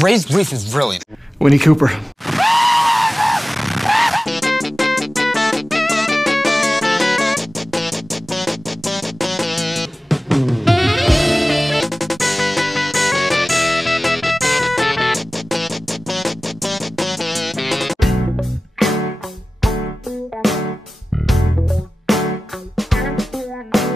Raised Reef is brilliant. Winnie Cooper.